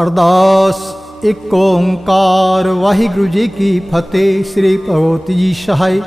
ਅਰਦਾਸ, ਇੱਕ ਓੰਕਾਰ। ਵਾਹਿਗੁਰੂ ਜੀ ਕੀ ਫਤਿਹ। ਸ੍ਰੀ ਭਗਵਤ ਜੀ ਸਹਾਇ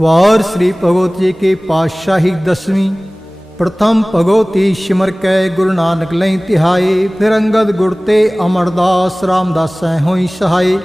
ਵਾਰ ਸ੍ਰੀ ਭਗਵਤ ਜੀ ਕੇ ਪਾਤਸ਼ਾਹੀ ਦਸਵੀਂ। ਪ੍ਰਥਮ ਭਗਵਤੀ ਸਿਮਰ ਕੈ, ਗੁਰੂ ਨਾਨਕ ਲਈ ਤਿਹਾਏ। ਫਿਰ ਅੰਗਦ ਗੁਰ ਤੇ ਅਮਰਦਾਸ ਰਾਮਦਾਸੈ ਹੋਈ ਸਹਾਈ।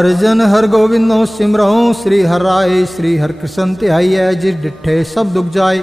ਅਰਜਨ ਹਰ ਗੋਬਿੰਦੋ ਸਿਮਰਉ, ਸ੍ਰੀ ਹਰਿ ਸ੍ਰੀ ਹਰਿਕ੍ਰਿਸ਼ਨ ਧਿਆਈਐ ਜਿਸ ਡਿਠੇ ਸਭ ਦੁਖ ਜਾਏ।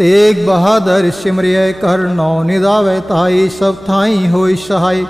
ਤੇਗ ਬਹਾਦਰ ਸਿਮਰਿਐ ਕਰ ਨਿਦਾਵੇ ਤਾਈ, ਸਭ ਥਾਈ ਹੋਈ ਸਹਾਈ।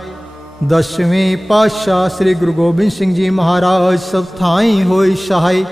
ਦਸਵੇਂ ਪਾਤਸ਼ਾਹ ਸ੍ਰੀ ਗੁਰੂ ਗੋਬਿੰਦ ਸਿੰਘ ਜੀ ਮਹਾਰਾਜ ਸਭ ਥਾਈ ਹੋਈ ਸਹਾਈ।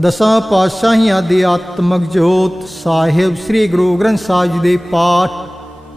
ਦਸਾਂ ਪਾਤਸ਼ਾਹੀਆਂ ਦੀ ਆਤਮਕ ਜੋਤ ਸਾਹਿਬ ਸ੍ਰੀ ਗੁਰੂ ਗ੍ਰੰਥ ਸਾਹਿਬ ਜੀ ਦੇ ਪਾਠ।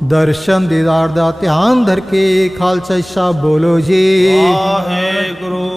ਦਰਸ਼ਨ ਦੀਦਾਰ ਦਾ ਧਿਆਨ ਧਰ ਕੇ ਖਾਲਸਾ ਸਾਹਿਬ ਬੋਲੋ ਜੀ। ਵਾਹਿਗੁਰੂ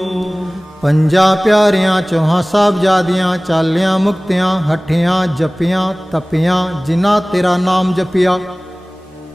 ਪੰਜਾਂ ਪਿਆਰਿਆਂ ਚੌਹਾਂ ਸਾਹਿਬਜ਼ਾਦੀਆਂ ਚਾਲਿਆਂ ਮੁਕਤਿਆਂ ਹੱਠਿਆਂ ਜਪੀਆਂ ਤਪੀਆਂ ਜਿਨ੍ਹਾਂ ਤੇਰਾ ਨਾਮ ਜਪਿਆ।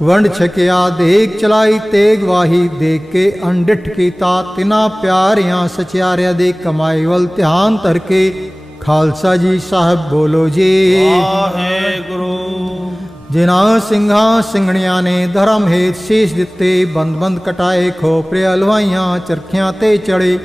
ਵੰਡ ਛਕਿਆ ਦੇਖ ਚਲਾਈ ਤੇਗ ਵਾਹੀ ਦੇਖ ਕੇ ਅੰਡਿਠ ਕੀਤਾ। ਤਿਨਾ ਪਿਆਰਿਆਂ ਸਚਿਆਰਿਆਂ ਦੇ ਕਮਾਈ ਵੱਲ ਧਿਆਨ ਧਰ ਕੇ ਖਾਲਸਾ ਜੀ ਸਾਹਿਬ ਬੋਲੋ ਜੀ। ਵਾਹਿਗੁਰੂ। ਜਿਨ੍ਹਾਂ ਸਿੰਘਾਂ ਸਿੰਘਣੀਆਂ ਨੇ ਧਰਮ ਹੇਤ ਸ਼ੀਸ਼ ਦਿੱਤੇ ਬੰਦ ਬੰਦ ਕਟਾਏ ਖੋਪਰੇ ਹਲਵਾਈਆਂ ਚਰਖਿਆਂ ਤੇ ਚੜੇ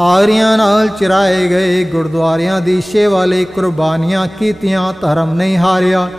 ਆਰੀਆਂ ਨਾਲ ਚਿਰਾਏ ਗਏ ਗੁਰਦੁਆਰਿਆਂ ਦੀ ਸੇਵਾ ਲਈ ਕੁਰਬਾਨੀਆਂ ਕੀਤੀਆਂ ਧਰਮ ਨਹੀਂ ਹਾਰਿਆ।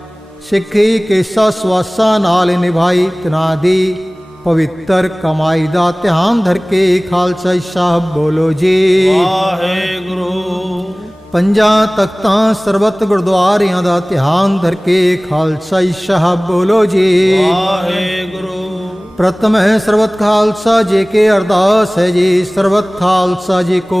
ਸਿੱਖੀ ਕੇਸਾ ਸਵਾਸਾਂ ਨਾਲ ਨਿਭਾਈ ਤਨਾ ਦੀ ਪਵਿੱਤਰ ਕਮਾਈ ਦਾ ਧਿਆਨ ਧਰ ਕੇ ਖਾਲਸਾ ਸਾਹਿਬ ਬੋਲੋ ਜੀ। ਵਾਹਿਗੁਰੂ। ਪੰਜਾਂ ਤਖਤਾਂ ਸਰਬਤ ਗੁਰਦੁਆਰਿਆਂ ਦਾ ਧਿਆਨ ਧਰ ਕੇ ਖਾਲਸਾ ਸਾਹਿਬ ਬੋਲੋ ਜੀ। ਵਾਹਿਗੁਰੂ। ਪ੍ਰਥਮ ਹੈ ਸਰਬਤ ਖਾਲਸਾ ਜੀ ਕੇ ਅਰਦਾਸ ਹੈ ਜੀ। ਸਰਬਤ ਖਾਲਸਾ ਜੀ ਕੋ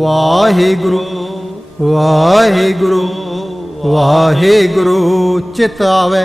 ਵਾਹਿਗੁਰੂ ਵਾਹਿਗੁਰੂ ਵਾਹਿਗੁਰੂ। ਚਿਤ ਆਵੇ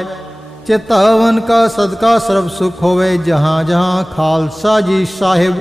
ਚਿਤਾਵਨ ਕਾ ਸਦਕਾ ਸਰਬ ਸੁਖ ਹੋਵੇ। ਜਹਾਂ ਜਹਾਂ ਖਾਲਸਾ ਜੀ ਸਾਹਿਬ,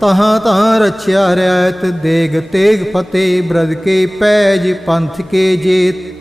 ਤਹਾਂ ਤਹਾਂ ਰਚਿਆ ਰਹਿਤ। ਦੇਗ ਤੇਗ ਫਤਿਹ ਬ੍ਰਦ ਕੇ ਪੈਜ ਪੰਥ ਕੇ ਜੀਤ।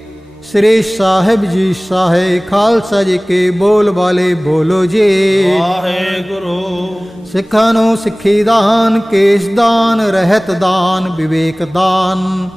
ਸ੍ਰੀ ਸਾਹਿਬ ਜੀ ਸਾਹੇ ਖਾਲਸਾ ਜੀ ਕੇ ਬੋਲ ਵਾਲੇ ਬੋਲੋ ਜੀ। ਵਾਹਿਗੁਰੂ। ਸਿੱਖਾਂ ਨੂੰ ਸਿੱਖੀ ਦਾਨ ਕੇਸ ਦਾਨ ਰਹਿਤ ਦਾਨ ਵਿਵੇਕ ਦਾਨ।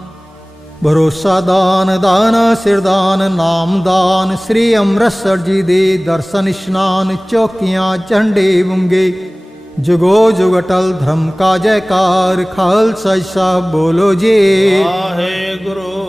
ਭਰੋਸਾ ਦਾਨ ਦਾਨ ਸਿਰਦਾਨ ਨਾਮ ਦਾਨ। ਸ੍ਰੀ ਅੰਮ੍ਰਿਤਸਰ ਜੀ ਦੇ ਦਰਸ਼ਨ ਇਸ਼ਨਾਨ ਚੌਕੀਆਂ ਝੰਡੇ ਬੁੰਗੇ ਜੁਗੋ ਜੁਗ ਅਟਲ ਧਰਮ ਕਾ ਜੈਕਾਰ ਖਾਲਸਾ ਸਾਹਿਬ ਬੋਲੋ ਜੀ। ਵਾਹਿਗੁਰੂ।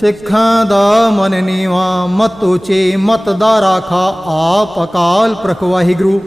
ਸਿੱਖਾਂ ਦਾ ਮਨ ਨੀਵਾ, ਮਤ ਉਚੇ, ਮਤ ਦਾ ਰਾਖਾ, ਆਪ ਅਕਾਲ ਪ੍ਰਖ ਵਾਹਿਗੁਰੂ।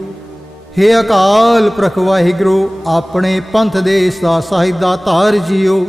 ਹੇ ਅਕਾਲ ਪ੍ਰਖ ਵਾਹਿਗੁਰੂ, ਆਪਣੇ ਪੰਥ ਦੇ ਸਦਾ ਸਾਹਿਬ ਦਾ ਧਾਰ ਜੀਓ।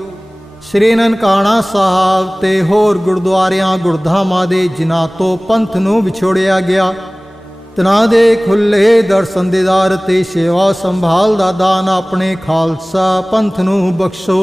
ਸ੍ਰੀ ਨਨਕਾਣਾ ਸਾਹਿਬ ਤੇ ਹੋਰ ਗੁਰਦੁਆਰਿਆਂ, ਗੁਰਧਾਮਾਂ ਦੇ ਜਿਨ੍ਹਾਂ ਤੋਂ ਪੰਥ ਨੂੰ ਵਿਛੋੜਿਆ ਗਿਆ, ਤਨਾ ਦੇ ਖੁੱਲੇ ਦਰਸ਼ਨ ਦੇਦਾਰ ਤੇ ਸੇਵਾ ਸੰਭਾਲ ਦਾ ਦਾਨ ਆਪਣੇ ਖਾਲਸਾ ਪੰਥ ਨੂੰ ਬਖਸ਼ੋ।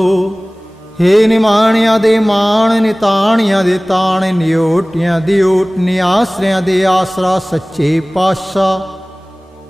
ਹੇ ਨਿਮਾਣਿਆਂ ਦੇ ਮਾਣ, ਨਿਤਾਣਿਆਂ ਦੇ ਤਾਣ ਨਿਓਟਿਆਂ ਦੀ ਓਟ, ਨਿਆਸਰਿਆਂ ਦੇ ਆਸਰਾ, ਸੱਚੇ ਪਾਤਸ਼ਾਹ।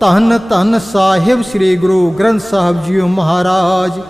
ਧੰਨ ਧੰਨ ਸਾਹਿਬ ਸ੍ਰੀ ਗੁਰੂ ਗ੍ਰੰਥ ਸਾਹਿਬ ਜੀਓ ਮਹਾਰਾਜ,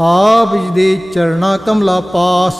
ਆਪ ਜੀ ਦੇ ਚਰਣਾ ਕਮਲਾ ਪਾਸ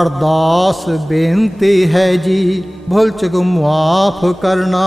ਅਰਦਾਸ ਬੇਨਤੀ ਹੈ ਜੀ, ਭੁਲ ਚੁਕ ਮਾਫ ਕਰਨਾ।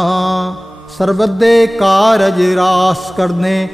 ਸਰਬਤ ਕਾਰਜ ਰਾਸ ਕਰਨੇ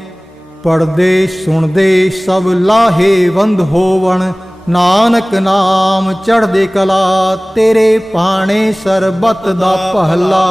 ਪੜਦੇ ਸੁਣਦੇ, ਸਭ ਲਾਹੇ ਵੰਦ ਹੋਵਣ। ਨਾਨਕ ਨਾਮ ਚੜ੍ਹਦੇ ਕਲਾ ਤੇਰੇ ਪਾਣੇ ਸਰਬਤ ਦਾ ਪਹਲਾ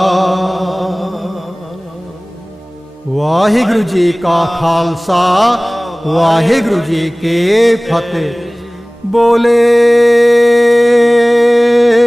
ਵਾਹਿਗੁਰੂ ਜੀ ਕਾ ਖਾਲਸਾ ਵਾਹਿਗੁਰੂ ਜੀ ਕੀ ਫਤਿਹ। ਬੋਲੇ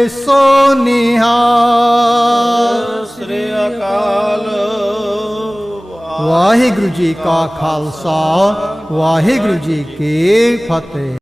ਸੋ ਨਿਹਾਲ ਸ੍ਰੀ ਅਕਾਲ। ਵਾਹਿਗੁਰੂ ਜੀ ਕਾ ਖਾਲਸਾ ਵਾਹਿਗੁਰੂ ਜੀ ਕੀ ਫਤਿਹ।